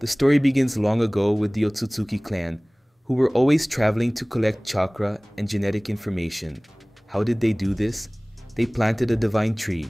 The story begins long ago with the Otsutsuki clan, who were always traveling to collect chakra and genetic information. How did they do this? They planted a divine tree,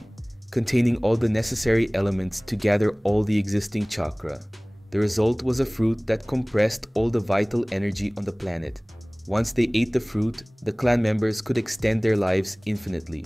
containing all the necessary elements to gather all the existing chakra. The result was a fruit that compressed all the vital energy on the planet. Once they ate the fruit, the clan members could extend their lives infinitely.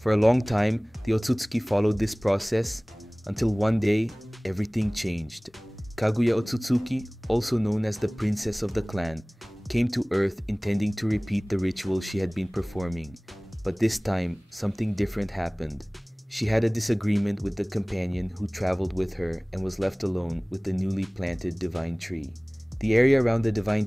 For a long time, the Otsutsuki followed this process until one day, everything changed. Kaguya Otsutsuki, also known as the princess of the clan, came to Earth intending to repeat the ritual she had been performing. But this time, something different happened. She had a disagreement with the companion who traveled with her and was left alone with the newly planted divine tree. The area around the divine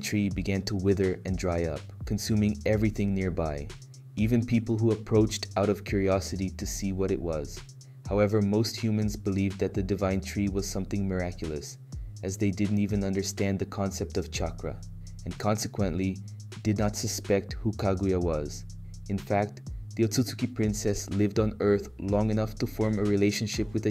tree began to wither and dry up, consuming everything nearby, even people who approached out of curiosity to see what it was. However, most humans believed that the divine tree was something miraculous, as they didn't even understand the concept of chakra, and consequently did not suspect who Kaguya was. In fact, the Otsutsuki princess lived on Earth long enough to form a relationship with a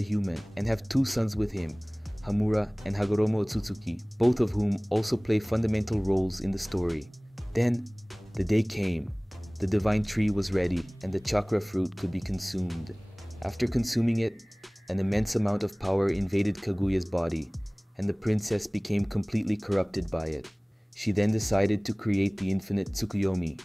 human and have two sons with him, Hamura and Hagoromo Otsutsuki, both of whom also play fundamental roles in the story. Then, the day came. The divine tree was ready and the chakra fruit could be consumed. After consuming it, an immense amount of power invaded Kaguya's body, and the princess became completely corrupted by it. She then decided to create the infinite Tsukuyomi,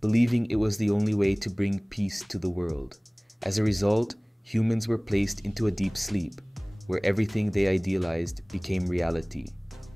believing it was the only way to bring peace to the world. As a result, humans were placed into a deep sleep, where everything they idealized became reality.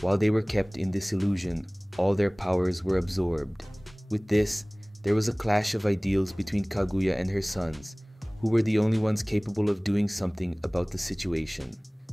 While they were kept in this illusion, all their powers were absorbed. With this, there was a clash of ideals between Kaguya and her sons, who were the only ones capable of doing something about the situation.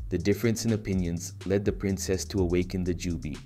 The difference in opinions led the princess to awaken the Jubi,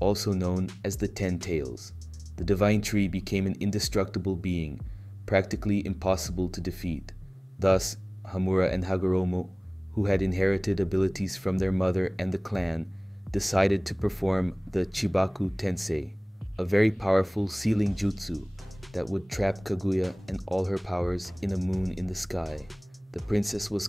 also known as the Ten Tails the divine tree became an indestructible being, practically impossible to defeat. Thus, Hamura and Hagoromo, who had inherited abilities from their mother and the clan, decided to perform the Chibaku Tensei, a very powerful sealing jutsu that would trap Kaguya and all her powers in a moon in the sky. The princess was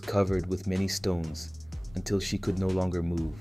covered with many stones until she could no longer move,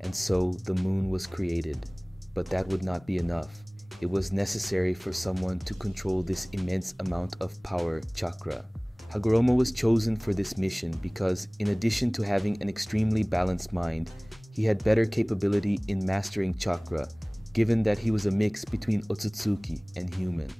and so the moon was created. But that would not be enough it was necessary for someone to control this immense amount of power chakra. Hagoromo was chosen for this mission because, in addition to having an extremely balanced mind, he had better capability in mastering chakra, given that he was a mix between Otsutsuki and human.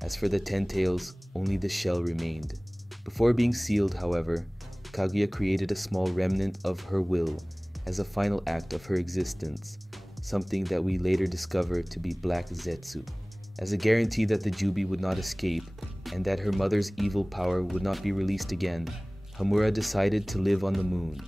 As for the Ten Tails, only the shell remained. Before being sealed, however, Kaguya created a small remnant of her will as a final act of her existence something that we later discovered to be Black Zetsu. As a guarantee that the Jubi would not escape and that her mother's evil power would not be released again, Hamura decided to live on the moon,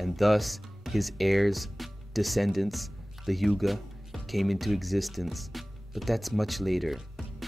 and thus his heirs, descendants, the Hyuga, came into existence. But that's much later.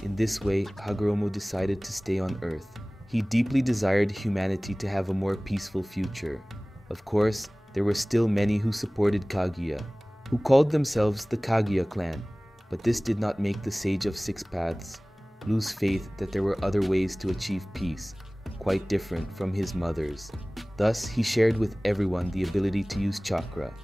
In this way, Hagoromo decided to stay on Earth. He deeply desired humanity to have a more peaceful future. Of course, there were still many who supported Kaguya, who called themselves the Kaguya clan, but this did not make the Sage of Six Paths lose faith that there were other ways to achieve peace, quite different from his mother's. Thus, he shared with everyone the ability to use chakra,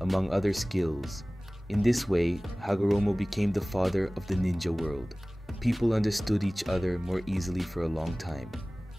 among other skills. In this way, Hagoromo became the father of the ninja world. People understood each other more easily for a long time.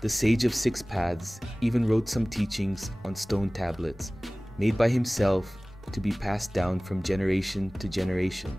The Sage of Six Paths even wrote some teachings on stone tablets, made by himself to be passed down from generation to generation.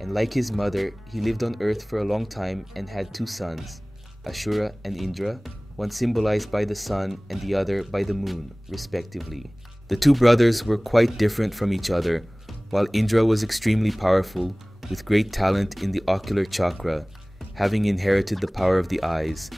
And like his mother, he lived on earth for a long time and had two sons, Ashura and Indra, one symbolized by the sun and the other by the moon, respectively. The two brothers were quite different from each other. While Indra was extremely powerful, with great talent in the ocular chakra, having inherited the power of the eyes,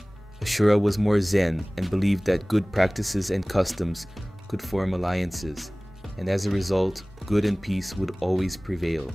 Ashura was more zen and believed that good practices and customs could form alliances and as a result, good and peace would always prevail.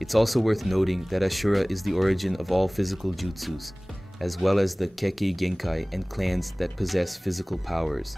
It's also worth noting that Ashura is the origin of all physical jutsus, as well as the Kekkei Genkai and clans that possess physical powers.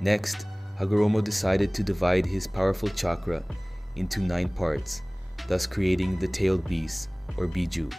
Next, Hagoromo decided to divide his powerful chakra into nine parts, thus creating the tailed beasts, or Biju.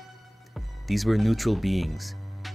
These were neutral beings,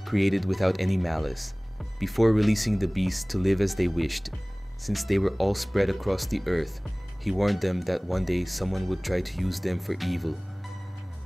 created without any malice, before releasing the beasts to live as they wished since they were all spread across the earth, he warned them that one day someone would try to use them for evil,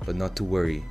but not to worry,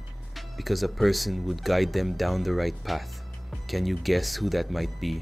because a person would guide them down the right path. Can you guess who that might be?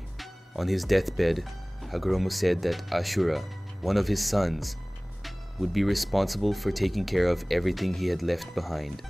On his deathbed, Hagoromo said that Ashura, one of his sons, would be responsible for taking care of everything he had left behind.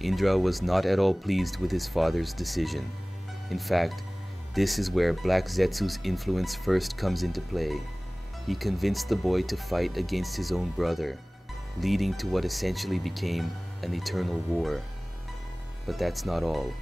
Indra was not at all pleased with his father's decision. In fact, this is where Black Zetsu's influence first comes into play. He convinced the boy to fight against his own brother, leading to what essentially became an eternal war. But that's not all.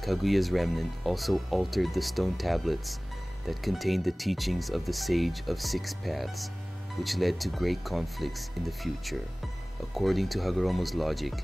Kaguya's remnant also altered the stone tablets that contained the teachings of the Sage of Six Paths, which led to great conflicts in the future. According to Hagoromo's logic,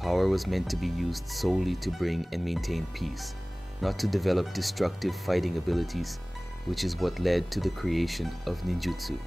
power was meant to be used solely to bring and maintain peace, not to develop destructive fighting abilities, which is what led to the creation of ninjutsu.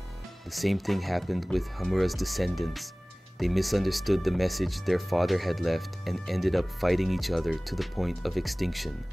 The same thing happened with Hamura's descendants. They misunderstood the message their father had left and ended up fighting each other to the point of extinction.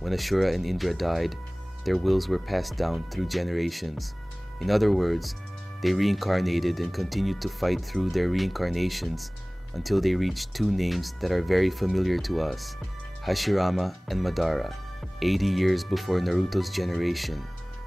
When Ashura and Indra died, their wills were passed down through generations. In other words, they reincarnated and continued to fight through their reincarnations until they reached two names that are very familiar to us Hashirama and Madara. 80 years before Naruto's generation,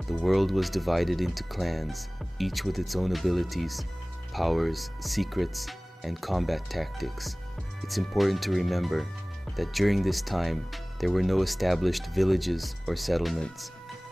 the world was divided into clans, each with its own abilities, powers, secrets, and combat tactics. It's important to remember that during this time, there were no established villages or settlements.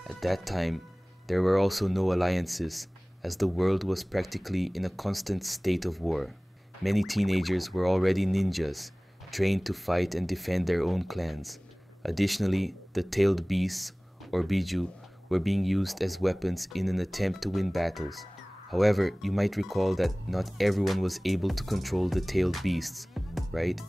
At that time, there were also no alliances, as the world was practically in a constant state of war. Many teenagers were already ninjas, trained to fight and defend their own clans. Additionally, the tailed beasts, or biju, were being used as weapons in an attempt to win battles. However, you might recall that not everyone was able to control the tailed beasts, right?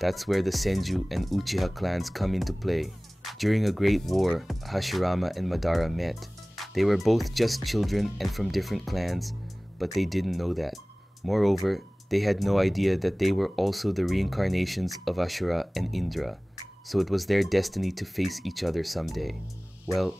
That's where the Senju and Uchiha clans come into play. During a great war, Hashirama and Madara met. They were both just children and from different clans, but they didn't know that. Moreover, they had no idea that they were also the reincarnations of Ashura and Indra, so it was their destiny to face each other someday. Well,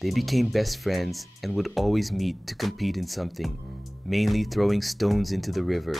they became best friends and would always meet to compete in something, mainly throwing stones into the river.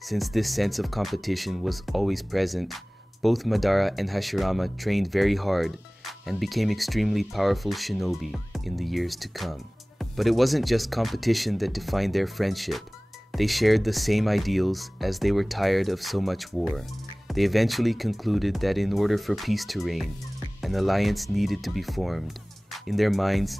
Since this sense of competition was always present, both Madara and Hashirama trained very hard and became extremely powerful shinobi in the years to come. But it wasn't just competition that defined their friendship. They shared the same ideals as they were tired of so much war. They eventually concluded that in order for peace to reign, an alliance needed to be formed. In their minds,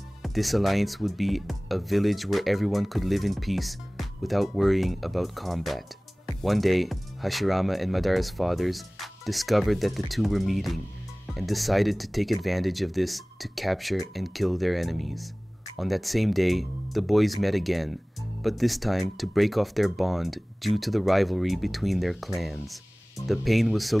this alliance would be a village where everyone could live in peace without worrying about combat. One day, Hashirama and Madara's fathers discovered that the two were meeting and decided to take advantage of this to capture and kill their enemies. On that same day, the boys met again, but this time to break off their bond due to the rivalry between their clans. The pain was so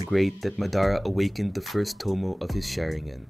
great that Madara awakened the first Tomoe of his Sharingan.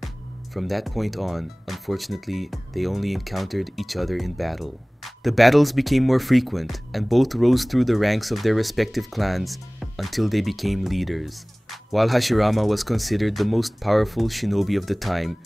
From that point on, unfortunately, they only encountered each other in battle. The battles became more frequent, and both rose through the ranks of their respective clans until they became leaders. While Hashirama was considered the most powerful shinobi of the time,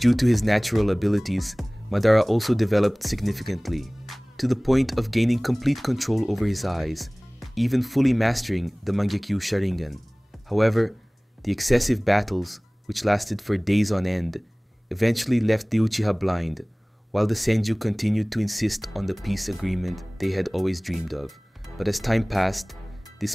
due to his natural abilities, Madara also developed significantly, to the point of gaining complete control over his eyes, even fully mastering the Mangekyou Sharingan. However, the excessive battles, which lasted for days on end, eventually left the Uchiha blind, while the Senju continued to insist on the peace agreement they had always dreamed of. But as time passed, this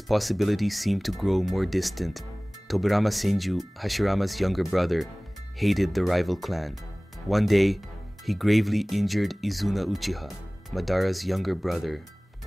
possibility seemed to grow more distant Tobirama Senju, Hashirama's younger brother, hated the rival clan. One day, he gravely injured Izuna Uchiha, Madara's younger brother.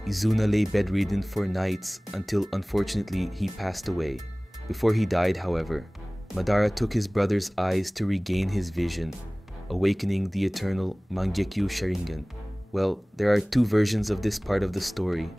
Izuna lay bedridden for nights until unfortunately he passed away. Before he died, however, Madara took his brother's eyes to regain his vision, awakening the eternal Mangekyou Sharingan. Well, there are two versions of this part of the story.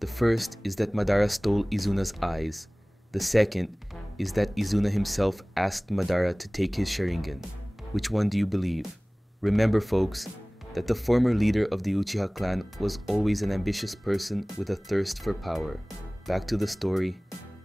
The first is that Madara stole Izuna's eyes. The second is that Izuna himself asked Madara to take his Sharingan. Which one do you believe? Remember folks, that the former leader of the Uchiha clan was always an ambitious person with a thirst for power. Back to the story,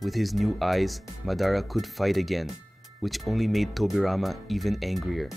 with his new eyes, Madara could fight again, which only made Tobirama even angrier.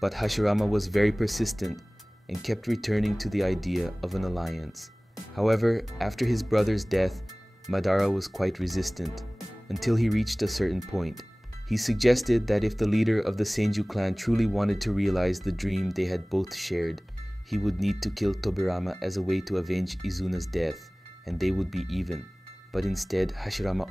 But Hashirama was very persistent and kept returning to the idea of an alliance. However, after his brother's death, Madara was quite resistant, until he reached a certain point. He suggested that if the leader of the Senju clan truly wanted to realize the dream they had both shared, he would need to kill Tobirama as a way to avenge Izuna's death, and they would be even. But instead, Hashirama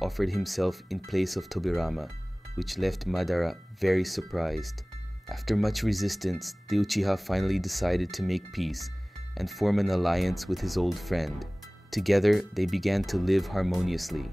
offered himself in place of Tobirama, which left Madara very surprised. After much resistance, the Uchiha finally decided to make peace and form an alliance with his old friend. Together, they began to live harmoniously,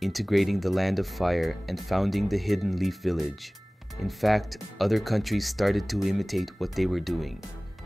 integrating the Land of Fire and founding the Hidden Leaf Village. In fact, other countries started to imitate what they were doing.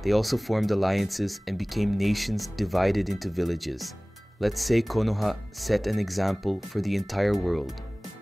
They also formed alliances and became nations divided into villages. Let's say Konoha set an example for the entire world.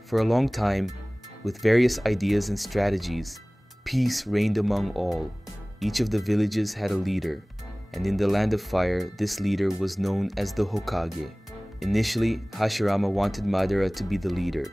For a long time, with various ideas and strategies, peace reigned among all. Each of the villages had a leader, and in the Land of Fire, this leader was known as the Hokage. Initially, Hashirama wanted Madara to be the leader.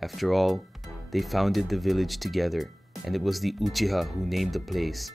After all, they founded the village together, and it was the Uchiha who named the place.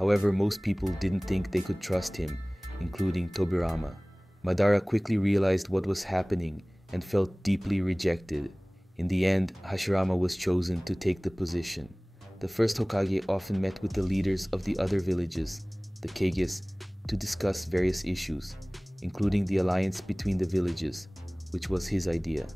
However, most people didn't think they could trust him, including Tobirama. Madara quickly realized what was happening and felt deeply rejected. In the end, Hashirama was chosen to take the position. The first Hokage often met with the leaders of the other villages, the Kages, to discuss various issues, including the alliance between the villages, which was his idea.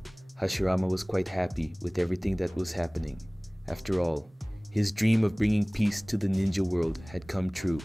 Hashirama was quite happy with everything that was happening. After all, his dream of bringing peace to the ninja world had come true.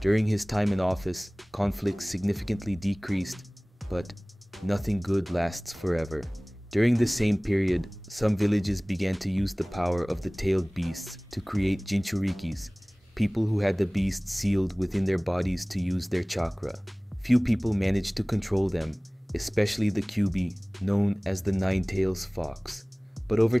During his time in office, conflicts significantly decreased, but nothing good lasts forever. During the same period, some villages began to use the power of the tailed beasts to create Jinchurikis, people who had the beast sealed within their bodies to use their chakra. Few people managed to control them, especially the Kyubi, known as the Nine Tails Fox. But over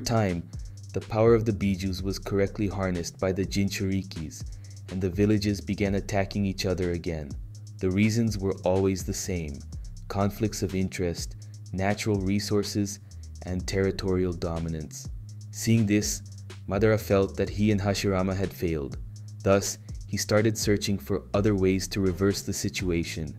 time, the power of the Bijus was correctly harnessed by the Jinchurikis, and the villages began attacking each other again. The reasons were always the same conflicts of interest natural resources, and territorial dominance. Seeing this, Madara felt that he and Hashirama had failed. Thus, he started searching for other ways to reverse the situation.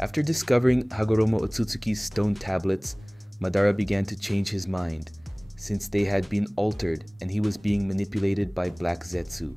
After discovering Hagoromo Otsutsuki's stone tablets, Madara began to change his mind, since they had been altered and he was being manipulated by Black Zetsu.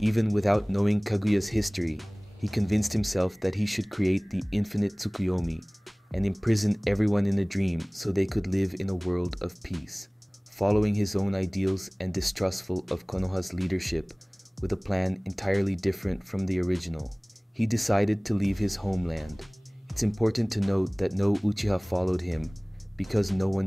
Even without knowing Kaguya's history, he convinced himself that he should create the infinite Tsukuyomi, and imprison everyone in a dream so they could live in a world of peace, following his own ideals and distrustful of Konoha's leadership with a plan entirely different from the original. He decided to leave his homeland. It's important to note that no Uchiha followed him because no one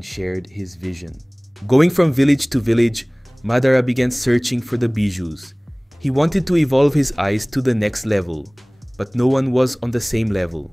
shared his vision. Going from village to village, Madara began searching for the bijus. He wanted to evolve his eyes to the next level, but no one was on the same level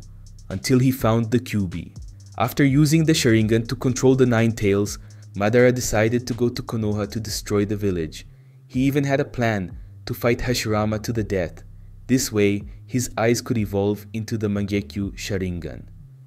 until he found the Kyubi. After using the Sharingan to control the Nine Tails, Madara decided to go to Konoha to destroy the village. He even had a plan to fight Hashirama to the death. This way, his eyes could evolve into the Mangekyo Sharingan.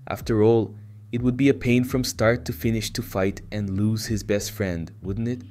After all, it would be a pain from start to finish to fight and lose his best friend, wouldn't it?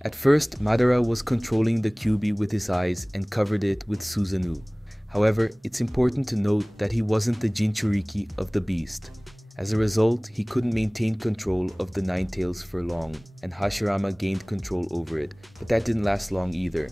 At first, Madara was controlling the Kyubi with his eyes and covered it with Susanoo. However, it's important to note that he wasn't the Jinchuriki of the beast. As a result, he couldn't maintain control of the Nine Tails for long, and Hashirama gained control over it, but that didn't last long either.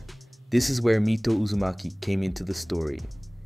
This is where Mito Uzumaki came into the story.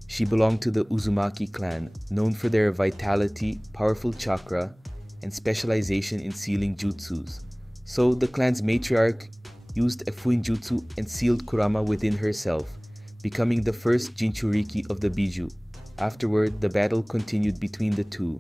She belonged to the Uzumaki clan, known for their vitality, powerful chakra, and specialization in sealing jutsus. So the clan's matriarch used a fuinjutsu and sealed Kurama within herself, becoming the first Jinchuriki of the Biju. Afterward, the battle continued between the two.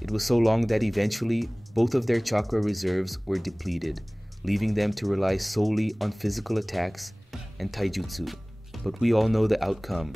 It was so long that eventually, both of their chakra reserves were depleted, leaving them to rely solely on physical attacks and taijutsu. But we all know the outcome.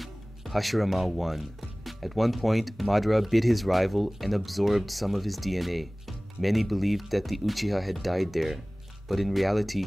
Hashirama won. At one point, Madara bit his rival and absorbed some of his DNA. Many believed that the Uchiha had died there, but in reality,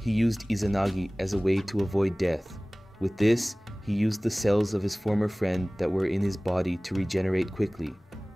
he used Izanagi as a way to avoid death. With this, he used the cells of his former friend that were in his body to regenerate quickly,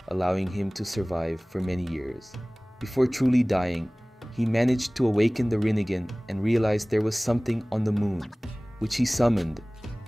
allowing him to survive for many years. Before truly dying, he managed to awaken the Rinnegan and realized there was something on the moon, which he summoned,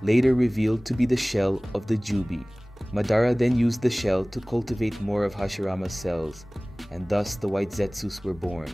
later revealed to be the shell of the Jubi. Madara then used the shell to cultivate more of Hashirama's cells, and thus the White Zetsus were born.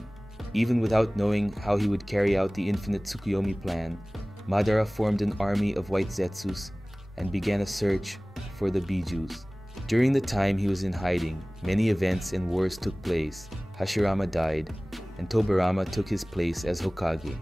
Even without knowing how he would carry out the infinite Tsukuyomi plan, Madara formed an army of White Zetsus and began a search for the Bijus. During the time he was in hiding, many events and wars took place. Hashirama died, and Tobirama took his place as Hokage.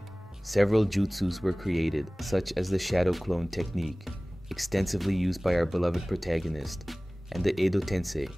Several jutsus were created, such as the Shadow Clone technique, extensively used by our beloved protagonist, and the Edo Tensei.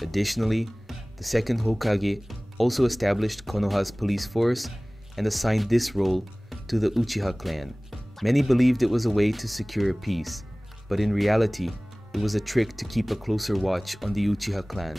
Additionally, the second Hokage also established Konoha's police force and assigned this role to the Uchiha clan. Many believed it was a way to secure peace, but in reality, it was a trick to keep a closer watch on the Uchiha clan.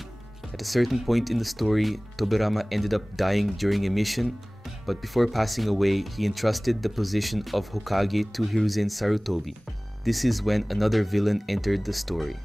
At a certain point in the story, Tobirama ended up dying during a mission, but before passing away, he entrusted the position of Hokage to Hiruzen Sarutobi. This is when another villain entered the story,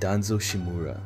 Danzo Shimura.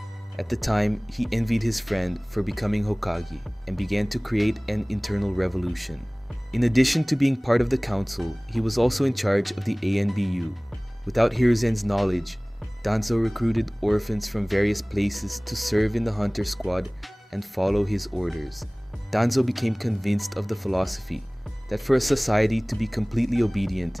At the time, he envied his friend for becoming Hokage and began to create an internal revolution. In addition to being part of the council, he was also in charge of the ANBU. Without Hiruzen's knowledge, Danzo recruited orphans from various places to serve in the hunter squad and follow his orders. Danzo became convinced of the philosophy that for a society to be completely obedient,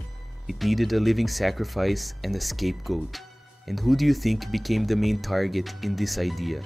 it needed a living sacrifice and a scapegoat. And who do you think became the main target in this idea?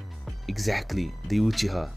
Exactly, the Uchiha.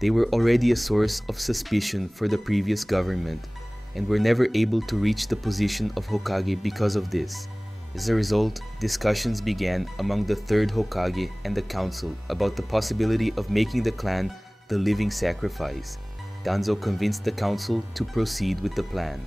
They were already a source of suspicion for the previous government and were never able to reach the position of Hokage because of this. As a result, discussions began among the third Hokage and the council about the possibility of making the clan the living sacrifice. Danzo convinced the council to proceed with the plan.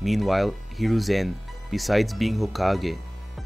Meanwhile, Hiruzen besides being Hokage,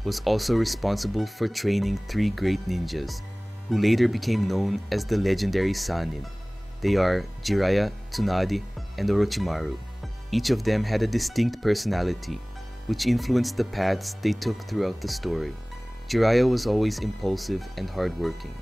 was also responsible for training three great ninjas, who later became known as the legendary Sanin. They are Jiraiya, Tsunade, and Orochimaru. Each of them had a distinct personality, which influenced the paths they took throughout the story. Jiraiya was always impulsive and hardworking.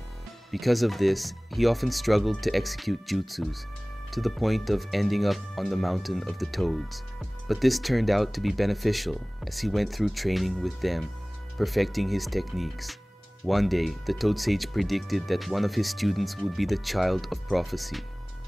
Because of this, he often struggled to execute jutsus, to the point of ending up on the Mountain of the Toads. But this turned out to be beneficial as he went through training with them, perfecting his techniques. One day, the Toad Sage predicted that one of his students would be the child of prophecy.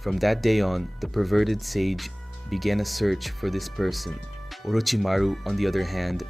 From that day on, the perverted sage began a search for this person. Orochimaru, on the other hand,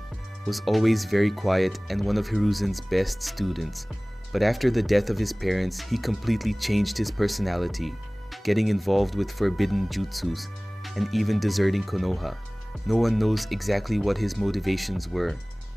was always very quiet and one of Hiruzen's best students. But after the death of his parents, he completely changed his personality, getting involved with forbidden jutsus and even deserting Konoha. No one knows exactly what his motivations were.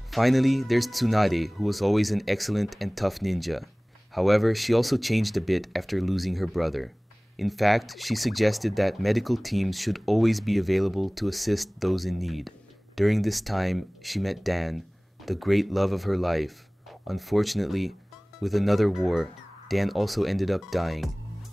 Finally, there's Tsunade, who was always an excellent and tough ninja. However, she also changed a bit after losing her brother. In fact, she suggested that medical teams should always be available to assist those in need. During this time, she met Dan, the great love of her life. Unfortunately, with another war, Dan also ended up dying,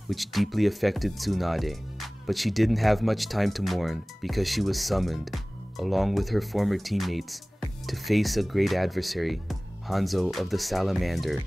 which deeply affected Tsunade but she didn't have much time to mourn because she was summoned, along with her former teammates, to face a great adversary, Hanzo of the Salamander.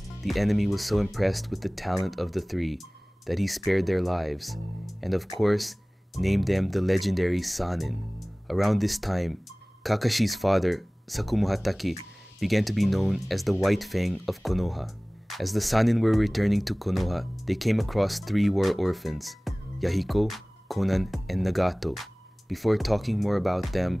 The enemy was so impressed with the talent of the three that he spared their lives, and of course, named them the legendary Sanin. Around this time, Kakashi's father, Sakumo Hatake, began to be known as the White Fang of Konoha. As the Sanin were returning to Konoha, they came across three war orphans, Yahiko, Konan, and Nagato. Before talking more about them,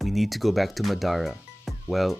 we need to go back to Madara. Well,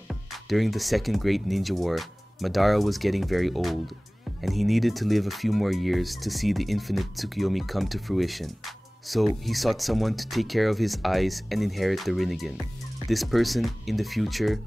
during the Second Great Ninja War, Madara was getting very old, and he needed to live a few more years to see the infinite Tsukuyomi come to fruition. So he sought someone to take care of his eyes and inherit the Rinnegan. This person, in the future,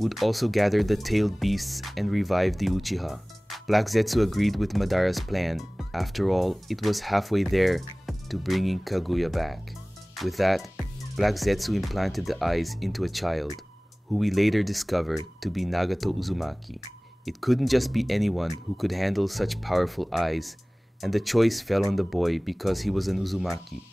would also gather the tailed beasts and revive the Uchiha. Black Zetsu agreed with Madara's plan. After all, it was halfway there to bringing Kaguya back. With that, Black Zetsu implanted the eyes into a child, who we later discovered to be Nagato Uzumaki. It couldn't just be anyone who could handle such powerful eyes, and the choice fell on the boy because he was an Uzumaki,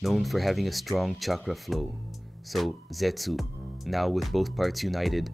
known for having a strong chakra flow. So Zetsu, now with both parts united,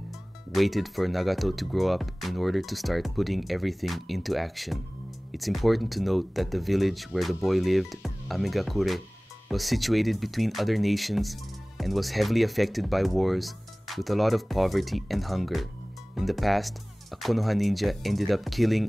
waited for Nagato to grow up in order to start putting everything into action. It's important to note that the village where the boy lived Amegakure, was situated between other nations and was heavily affected by wars with a lot of poverty and hunger. In the past, a Konoha ninja ended up killing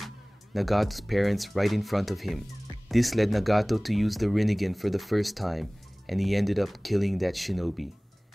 Nagato's parents right in front of him. This led Nagato to use the Rinnegan for the first time, and he ended up killing that shinobi.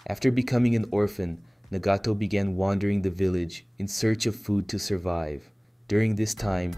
After becoming an orphan, Nagato began wandering the village in search of food to survive. During this time,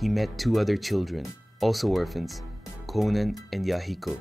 he met two other children, also orphans, Konan and Yahiko.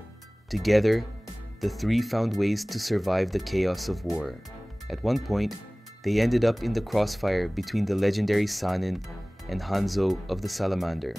Together, the three found ways to survive the chaos of war. At one point, they ended up in the crossfire between the legendary Sanin and Hanzo of the Salamander.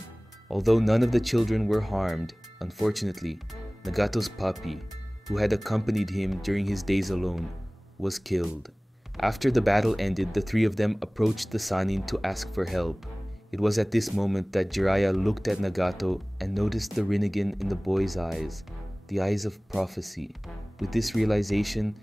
Although none of the children were harmed, unfortunately, Nagato's puppy, who had accompanied him during his days alone, was killed. After the battle ended, the three of them approached the Sanin to ask for help. It was at this moment that Jiraiya looked at Nagato and noticed the Rinnegan in the boy's eyes, the eyes of prophecy. With this realization,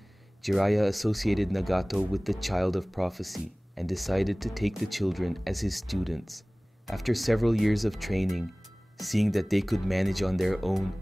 Jiraiya associated Nagato with the child of prophecy and decided to take the children as his students. After several years of training, seeing that they could manage on their own,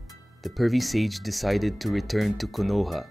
the pervy sage decided to return to Konoha,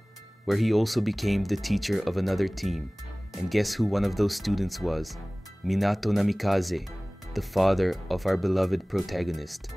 where he also became the teacher of another team. And guess who one of those students was? Minato Namikaze, the father of our beloved protagonist.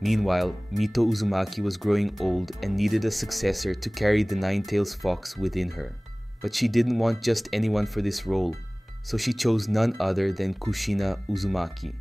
Meanwhile, Mito Uzumaki was growing old and needed a successor to carry the Nine-Tails Fox within her. But she didn't want just anyone for this role, so she chose none other than Kushina Uzumaki.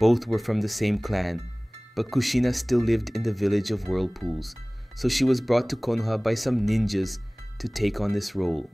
Both were from the same clan, but Kushina still lived in the village of Whirlpools, so she was brought to Konoha by some ninjas to take on this role.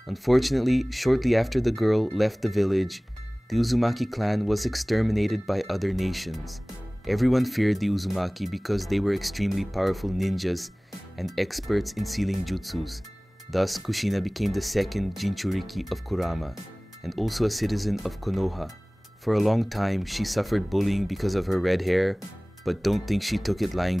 Unfortunately, shortly after the girl left the village, the Uzumaki clan was exterminated by other nations. Everyone feared the Uzumaki because they were extremely powerful ninjas and experts in sealing jutsus. Thus, Kushina became the second Jinchuriki of Kurama and also a citizen of Konoha. For a long time, she suffered bullying because of her red hair, but don't think she took it lying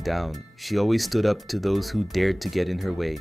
down. She always stood up to those who dared to get in her way.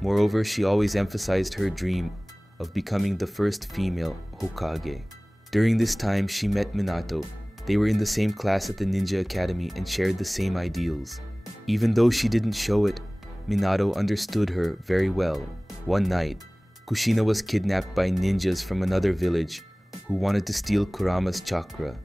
Moreover, she always emphasized her dream of becoming the first female Hokage. During this time, she met Minato, they were in the same class at the Ninja Academy and shared the same ideals. Even though she didn't show it, Minato understood her very well. One night, Kushina was kidnapped by ninjas from another village who wanted to steal Kurama's chakra.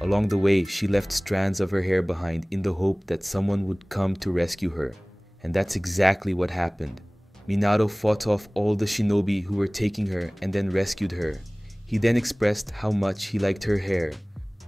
Along the way, she left strands of her hair behind in the hope that someone would come to rescue her. And that's exactly what happened. Minato fought off all the shinobi who were taking her and then rescued her. He then expressed how much he liked her hair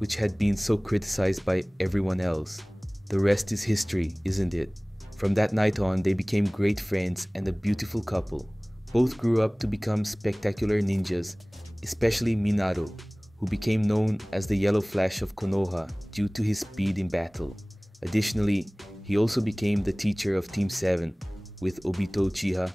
which had been so criticized by everyone else. The rest is history, isn't it? From that night on, they became great friends and a beautiful couple. Both grew up to become spectacular ninjas, especially Minato, who became known as the Yellow Flash of Konoha due to his speed in battle. Additionally, he also became the teacher of Team 7 with Obito Uchiha,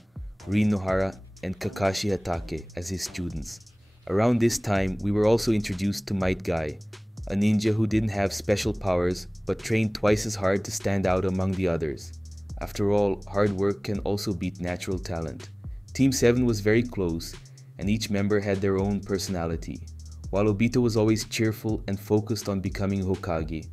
Rin Nohara, and Kakashi Hatake as his students. Around this time, we were also introduced to Might Guy, a ninja who didn't have special powers but trained twice as hard to stand out among the others. After all, hard work can also beat natural talent. Team 7 was very close, and each member had their own personality. While Obito was always cheerful and focused on becoming Hokage,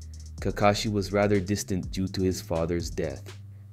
Kakashi was rather distant due to his father's death.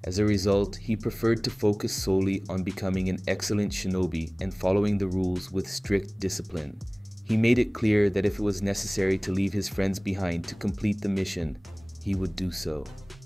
As a result, he preferred to focus solely on becoming an excellent shinobi and following the rules with strict discipline. He made it clear that if it was necessary to leave his friends behind to complete the mission, he would do so.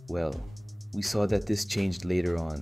Well, we saw that this changed later on.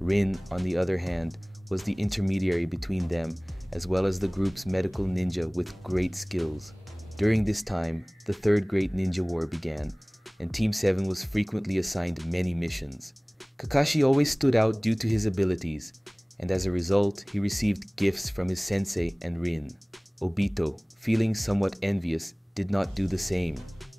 Rin, on the other hand, was the intermediary between them, as well as the group's medical ninja with great skills. During this time, the Third Great Ninja War began, and Team 7 was frequently assigned many missions. Kakashi always stood out due to his abilities, and as a result, he received gifts from his sensei and Rin. Obito, feeling somewhat envious, did not do the same.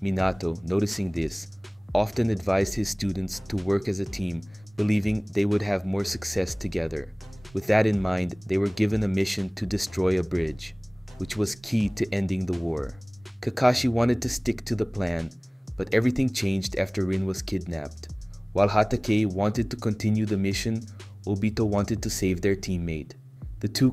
Minato, noticing this, often advised his students to work as a team, believing they would have more success together. With that in mind, they were given a mission to destroy a bridge, which was key to ending the war. Kakashi wanted to stick to the plan, but everything changed after Rin was kidnapped. While Hatake wanted to continue the mission, Obito wanted to save their teammate. The two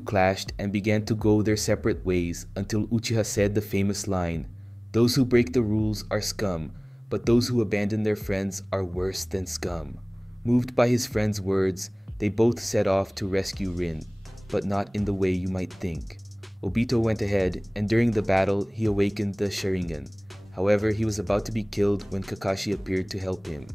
clashed and began to go their separate ways until Uchiha said the famous line, Those who break the rules are scum, but those who abandon their friends are worse than scum. Moved by his friend's words, they both set off to rescue Rin, but not in the way you might think. Obito went ahead, and during the battle, he awakened the Sharingan. However, he was about to be killed when Kakashi appeared to help him.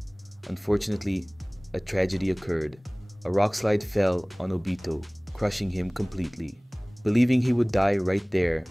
Unfortunately, a tragedy occurred. A rock slide fell on Obito, crushing him completely. Believing he would die right there,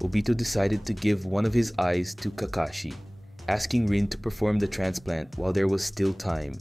Obito decided to give one of his eyes to Kakashi, asking Rin to perform the transplant while there was still time.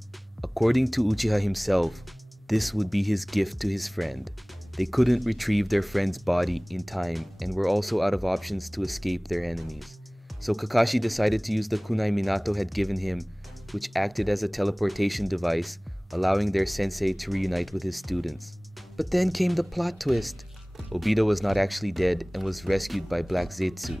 According to Uchiha himself, this would be his gift to his friend. They couldn't retrieve their friend's body in time and were also out of options to escape their enemies. So Kakashi decided to use the kunai Minato had given him, which acted as a teleportation device, allowing their sensei to reunite with his students. But then came the plot twist. Obito was not actually dead and was rescued by Black Zetsu.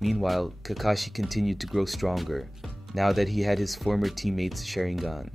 Meanwhile, Kakashi continued to grow stronger, now that he had his former teammates Sharingan.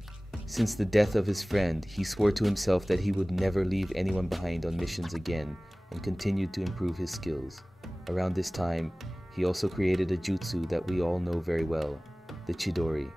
Since the death of his friend, he swore to himself that he would never leave anyone behind on missions again and continued to improve his skills. Around this time, he also created a jutsu that we all know very well, the Chidori.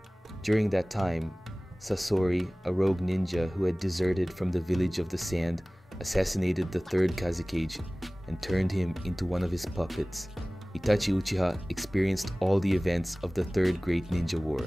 During that time, Sasori, a rogue ninja who had deserted from the village of the sand, assassinated the third Kazekage and turned him into one of his puppets. Itachi Uchiha experienced all the events of the Third Great Ninja War,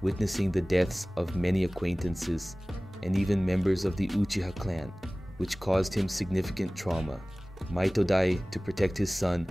witnessing the deaths of many acquaintances and even members of the Uchiha clan, which caused him significant trauma. Maito Dai, to protect his son,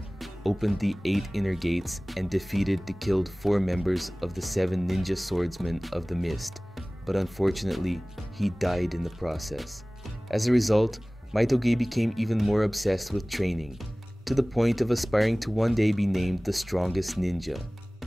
opened the eight inner gates and defeated the killed four members of the seven ninja swordsmen of the mist, but unfortunately, he died in the process. As a result, Maito Gai became even more obsessed with training, to the point of aspiring to one day be named the strongest ninja.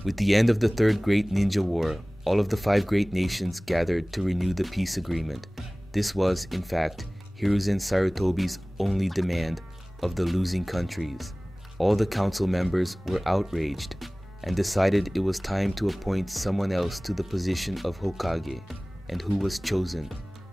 With the end of the Third Great Ninja War, all of the five great nations gathered to renew the peace agreement. This was, in fact, Hiruzen Sarutobi's only demand of the losing countries. All the council members were outraged and decided it was time to appoint someone else to the position of Hokage, and who was chosen?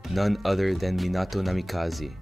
None other than Minato Namikaze.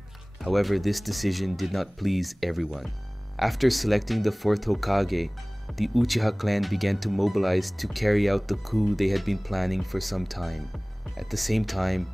However, this decision did not please everyone. After selecting the fourth Hokage, the Uchiha clan began to mobilize to carry out the coup they had been planning for some time. At the same time,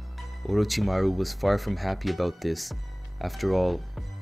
Orochimaru was far from happy about this. After all,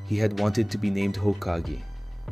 he had wanted to be named Hokage.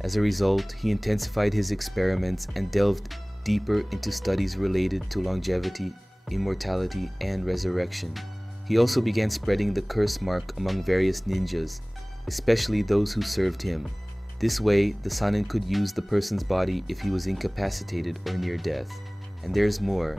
As a result, he intensified his experiments and delved deeper into studies related to longevity, immortality, and resurrection. He also began spreading the curse mark among various ninjas, especially those who served him. This way, the Sanin could use the person's body if he was incapacitated or near death. And there's more.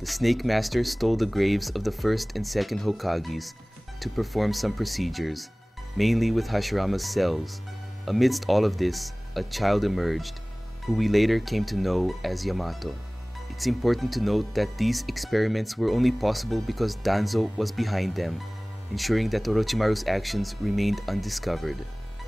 The Snake Master stole the graves of the first and second Hokages to perform some procedures, mainly with Hashirama's cells. Amidst all of this, a child emerged, who we later came to know as Yamato. It's important to note that these experiments were only possible because Danzo was behind them, ensuring that Orochimaru's actions remained undiscovered.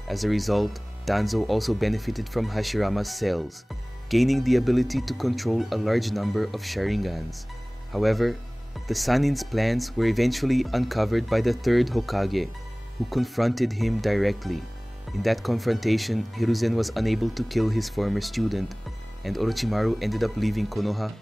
As a result, Danzo also benefited from Hashirama's cells, gaining the ability to control a large number of Sharingans. However, the Sannin's plans were eventually uncovered by the third Hokage, who confronted him directly. In that confrontation, Hiruzen was unable to kill his former student, and Orochimaru ended up leaving Konoha,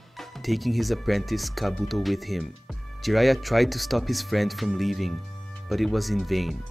taking his apprentice Kabuto with him. Jiraiya tried to stop his friend from leaving, but it was in vain.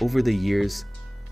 Over the years,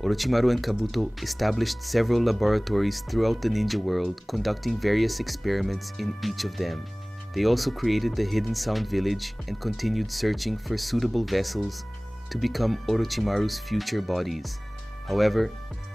Orochimaru and Kabuto established several laboratories throughout the ninja world, conducting various experiments in each of them. They also created the Hidden Sound Village and continued searching for suitable vessels to become Orochimaru's future bodies. However,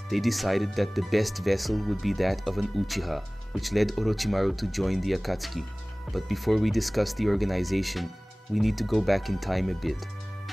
they decided that the best vessel would be that of an Uchiha, which led Orochimaru to join the Akatsuki. But before we discuss the organization, we need to go back in time a bit.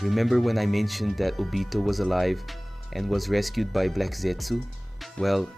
Remember when I mentioned that Obito was alive and was rescued by Black Zetsu? Well,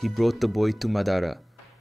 he brought the boy to Madara,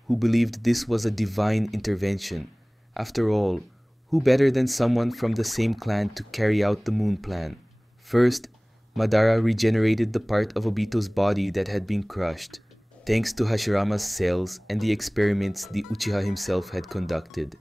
who believed this was a divine intervention. After all, who better than someone from the same clan to carry out the moon plan? First, Madara regenerated the part of Obito's body that had been crushed, thanks to Hashirama's cells and the experiments the Uchiha himself had conducted.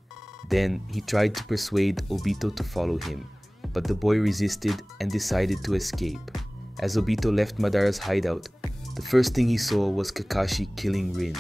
Then he tried to persuade Obito to follow him, but the boy resisted and decided to escape. As Obito left Madara's hideout, the first thing he saw was Kakashi killing Rin.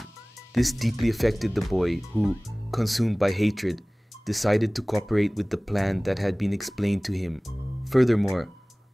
This deeply affected the boy who, consumed by hatred, decided to cooperate with the plan that had been explained to him. Furthermore,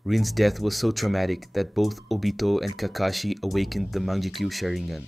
Rin's death was so traumatic that both Obito and Kakashi awakened the Mangekyo Sharingan.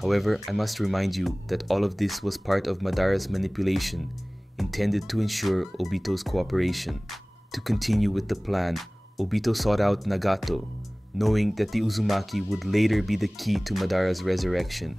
However, I must remind you that all of this was part of Madara's manipulation, intended to ensure Obito's cooperation. To continue with the plan, Obito sought out Nagato, knowing that the Uzumaki would later be the key to Madara's resurrection.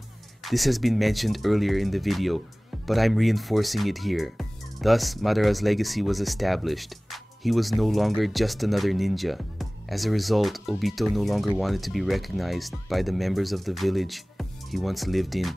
This has been mentioned earlier in the video, but I'm reinforcing it here. Thus, Madara's legacy was established. He was no longer just another ninja. As a result, Obito no longer wanted to be recognized by the members of the village he once lived in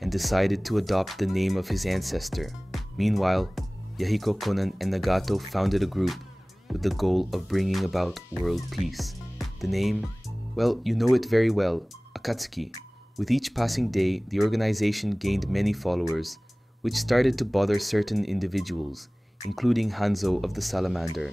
and decided to adopt the name of his ancestor. Meanwhile, Yahiko Konan and Nagato founded a group with the goal of bringing about world peace. The name, well, you know it very well, Akatsuki. With each passing day, the organization gained many followers, which started to bother certain individuals, including Hanzo of the Salamander.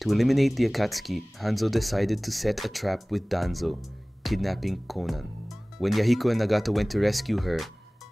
To eliminate the Akatsuki, Hanzo decided to set a trap with Danzo, kidnapping Konan. When Yahiko and Nagato went to rescue her,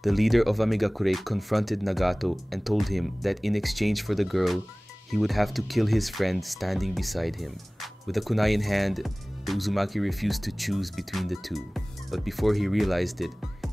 the leader of Amegakure confronted Nagato and told him that in exchange for the girl, he would have to kill his friend standing beside him. With a kunai in hand, the Uzumaki refused to choose between the two, but before he realized it,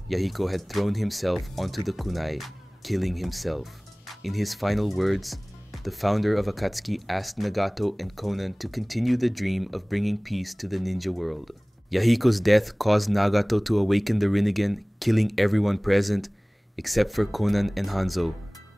Yahiko had thrown himself onto the kunai, killing himself. In his final words, the founder of Akatsuki asked Nagato and Konan to continue the dream of bringing peace to the ninja world. Yahiko's death caused Nagato to awaken the Rinnegan, killing everyone present except for Konan and Hanzo,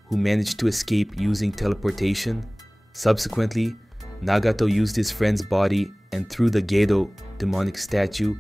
who managed to escape using teleportation. Subsequently, Nagato used his friend's body and through the Gedo demonic statue,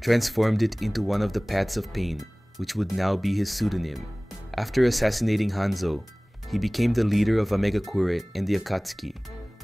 transformed it into one of the Paths of Pain, which would now be his pseudonym. After assassinating Hanzo, he became the leader of Amegakure and the Akatsuki,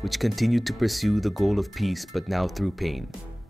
which continued to pursue the goal of peace but now through pain.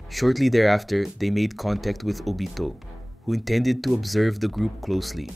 Shortly thereafter, they made contact with Obito, who intended to observe the group closely.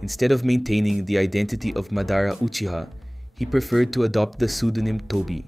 Instead of maintaining the identity of Madara Uchiha, he preferred to adopt the pseudonym Tobi.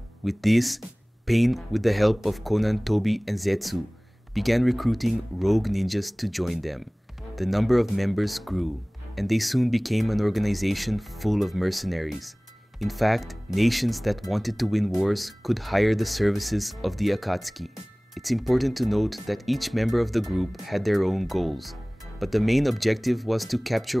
With this, Pain, with the help of Konan, Tobi, and Zetsu, began recruiting rogue ninjas to join them. The number of members grew, and they soon became an organization full of mercenaries. In fact, nations that wanted to win wars could hire the services of the Akatsuki. It's important to note that each member of the group had their own goals, but the main objective was to capture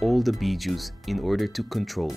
all the Bijus in order to control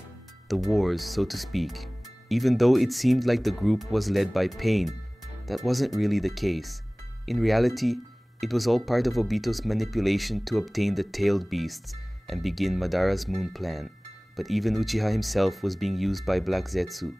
the wars, so to speak. Even though it seemed like the group was led by Pain, that wasn't really the case. In reality, it was all part of Obito's manipulation to obtain the tailed beasts and begin Madara's moon plan. But even Uchiha himself was being used by Black Zetsu.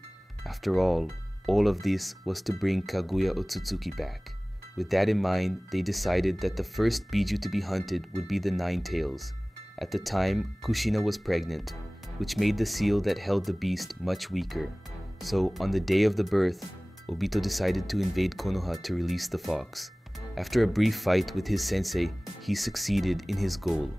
After all, all of this was to bring Kaguya Otsutsuki back. With that in mind, they decided that the first Biju to be hunted would be the Nine Tails. At the time, Kushina was pregnant, which made the seal that held the beast much weaker. So, on the day of the birth, Obito decided to invade Konoha to release the fox. After a brief fight with his sensei, he succeeded in his goal.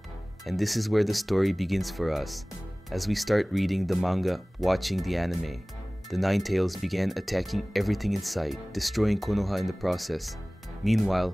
And this is where the story begins for us. As we start reading the manga, watching the anime, the Nine Tails began attacking everything in sight, destroying Konoha in the process. Meanwhile,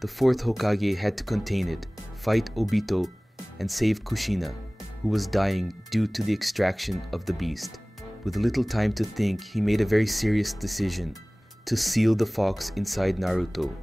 the fourth Hokage had to contain it, fight Obito, and save Kushina, who was dying due to the extraction of the beast. With little time to think, he made a very serious decision to seal the fox inside Naruto.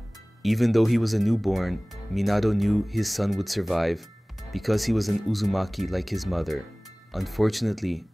Even though he was a newborn, Minato knew his son would survive because he was an Uzumaki like his mother. Unfortunately,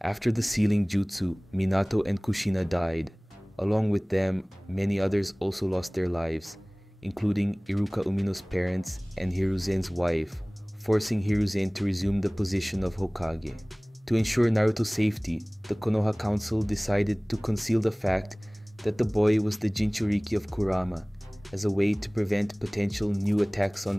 after the sealing jutsu, Minato and Kushina died. Along with them, many others also lost their lives, including Iruka Umino's parents and Hiruzen's wife, forcing Hiruzen to resume the position of Hokage. To ensure Naruto's safety, the Konoha Council decided to conceal the fact that the boy was the Jinchuriki of Kurama as a way to prevent potential new attacks on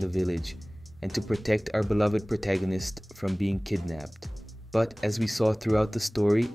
the village and to protect our beloved protagonist from being kidnapped. But as we saw throughout the story,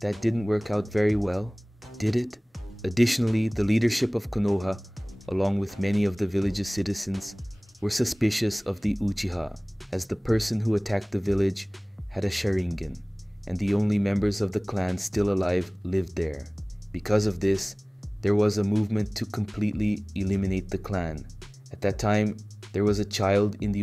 that didn't work out very well, did it? Additionally, the leadership of Konoha, along with many of the village's citizens, were suspicious of the Uchiha, as the person who attacked the village had a Sharingan, and the only members of the clan still alive lived there. Because of this, there was a movement to completely eliminate the clan. At that time, there was a child in the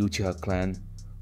Uchiha clan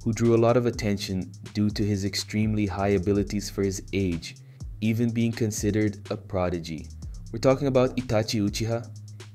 who drew a lot of attention due to his extremely high abilities for his age, even being considered a prodigy. We're talking about Itachi Uchiha.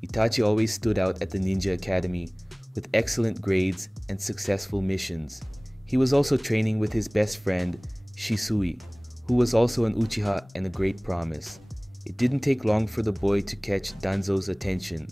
Itachi always stood out at the Ninja Academy with excellent grades and successful missions. He was also training with his best friend, Shisui, who was also an Uchiha and a great promise. It didn't take long for the boy to catch Danzo's attention,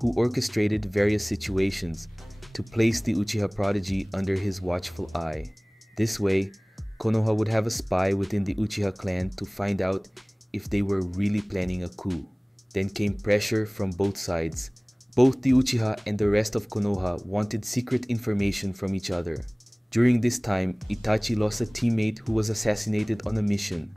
who orchestrated various situations to place the Uchiha prodigy under his watchful eye. This way, Konoha would have a spy within the Uchiha clan to find out if they were really planning a coup. Then came pressure from both sides. Both the Uchiha and the rest of Konoha wanted secret information from each other. During this time, Itachi lost a teammate who was assassinated on a mission,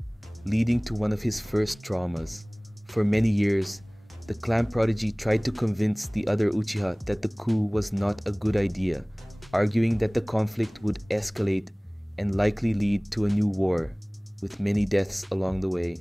leading to one of his first traumas. For many years, the clan prodigy tried to convince the other Uchiha that the coup was not a good idea, arguing that the conflict would escalate and likely lead to a new war, with many deaths along the way.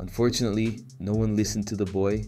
Unfortunately, no one listened to the boy,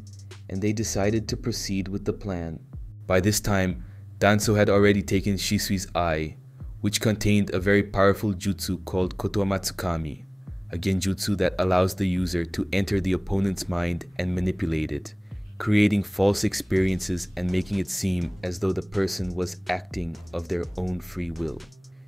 and they decided to proceed with the plan. By this time, Danzo had already taken Shisui's eye, which contained a very powerful jutsu called Kotoamatsukami, a genjutsu that allows the user to enter the opponent's mind and manipulate it, creating false experiences and making it seem as though the person was acting of their own free will.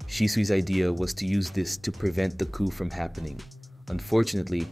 Shisui's idea was to use this to prevent the coup from happening. Unfortunately,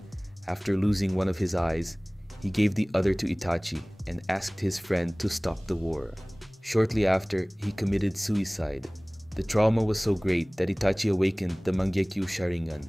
after losing one of his eyes, he gave the other to Itachi and asked his friend to stop the war. Shortly after, he committed suicide. The trauma was so great that Itachi awakened the Mangekyo Sharingan.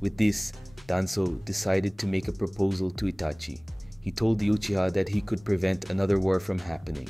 With this, Danzo decided to make a proposal to Itachi. He told the Uchiha that he could prevent another war from happening,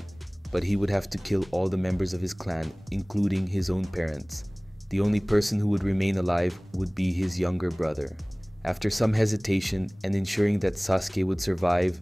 but he would have to kill all the members of his clan, including his own parents. The only person who would remain alive would be his younger brother. After some hesitation and ensuring that Sasuke would survive,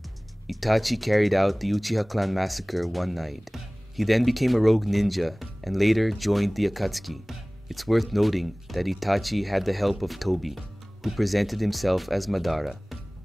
Itachi carried out the Uchiha clan massacre one night. He then became a rogue ninja and later joined the Akatsuki. It's worth noting that Itachi had the help of Tobi, who presented himself as Madara,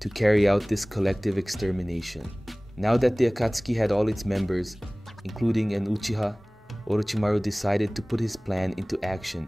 to carry out this collective extermination. Now that the Akatsuki had all its members, including an Uchiha, Orochimaru decided to put his plan into action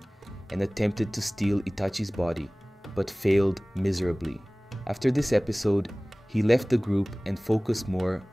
and attempted to steal Itachi's body, but failed miserably. After this episode, he left the group and focused more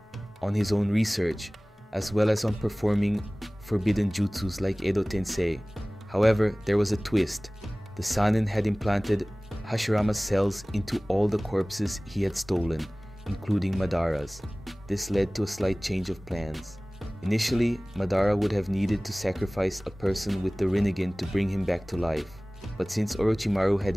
on his own research, as well as on performing forbidden jutsus like Edo Tensei. However, there was a twist. The Sannin had implanted Hashirama's cells into all the corpses he had stolen, including Madara's. This led to a slight change of plans. Initially, Madara would have needed to sacrifice a person with the Rinnegan to bring him back to life. But since Orochimaru had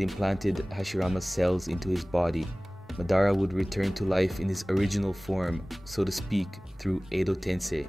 implanted Hashirama's cells into his body, Madara would return to life in his original form, so to speak, through Edo Tensei.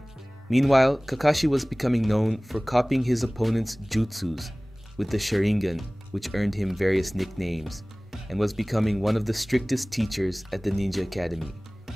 Meanwhile, Kakashi was becoming known for copying his opponent's jutsus with the Sharingan, which earned him various nicknames, and was becoming one of the strictest teachers at the Ninja Academy.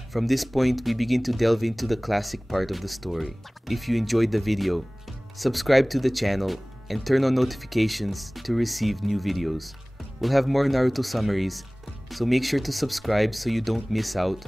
From this point, we begin to delve into the classic part of the story. If you enjoyed the video, subscribe to the channel and turn on notifications to receive new videos. We'll have more Naruto summaries, so make sure to subscribe so you don't miss out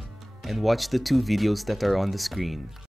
and watch the two videos that are on the screen.